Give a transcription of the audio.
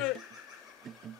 Ê. Ê. Ê.